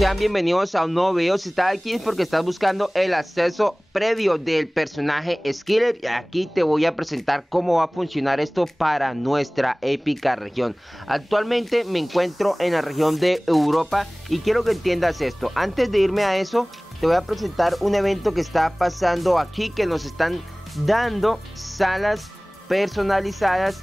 sean bienvenidos a un nuevo video. Si estás aquí es porque estás buscando el acceso previo del personaje Skiller. Y aquí te voy a presentar cómo va a funcionar esto para nuestra épica región. Actualmente me encuentro en la región de Europa y quiero que entiendas esto. Antes de irme a eso, te voy a presentar un evento que está pasando aquí que nos están dando salas personalizadas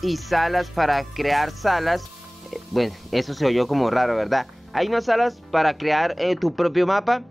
y salas para crear salas. Eh, bueno, eso se oyó como raro, ¿verdad? Hay unas salas para crear eh, tu propio mapa.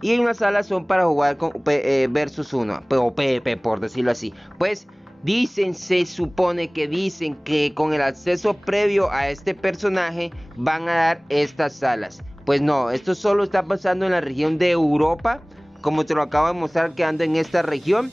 Y unas salas son para jugar con, eh, versus uno. O PvP, por decirlo así. Pues dicen, se supone que dicen que con el acceso previo a este personaje van a dar estas salas. Pues no, esto solo está pasando en la región de Europa. Como te lo acabo de mostrar quedando en esta región.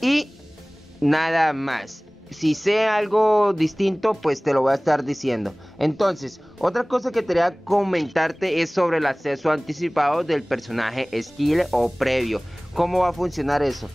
Y nada más si sé algo distinto, pues te lo voy a estar diciendo. Entonces, otra cosa que quería comentarte es sobre el acceso anticipado del personaje skill o previo. ¿Cómo va a funcionar eso?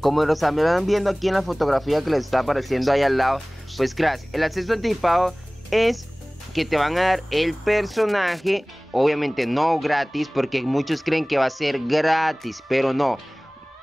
Como lo están viendo aquí en la fotografía que les está apareciendo ahí al lado, pues gracias. El acceso anticipado es que te van a dar el personaje, obviamente no gratis, porque muchos creen que va a ser gratis, pero no.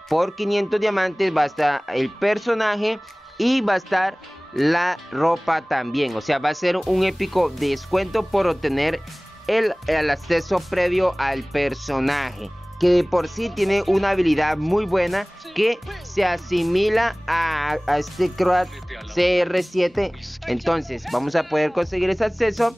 Por 500 diamantes va a estar el personaje y va a estar la ropa también. O sea, va a ser un épico descuento por obtener el, acceso previo al personaje. Que de por sí tiene una habilidad muy buena que se asimila a, a este Croat CR7. Entonces, vamos a poder conseguir ese acceso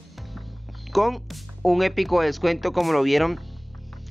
con un épico descuento como lo vieron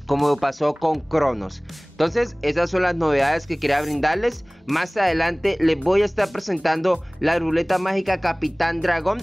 como pasó con Cronos. Entonces, esas son las novedades que quería brindarles. Más adelante les voy a estar presentando la ruleta mágica Capitán Dragón.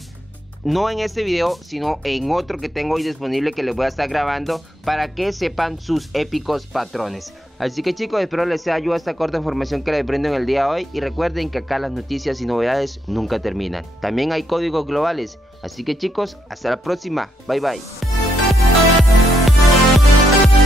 No en este video, sino en otro que tengo hoy disponible que les voy a estar grabando para que sepan sus épicos patrones. Así que chicos, espero les sea ayuda esta corta información que les brindo en el día de hoy. Y recuerden que acá las noticias y novedades nunca terminan. También hay códigos globales. Así que chicos, hasta la próxima. Bye bye.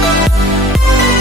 Thank you.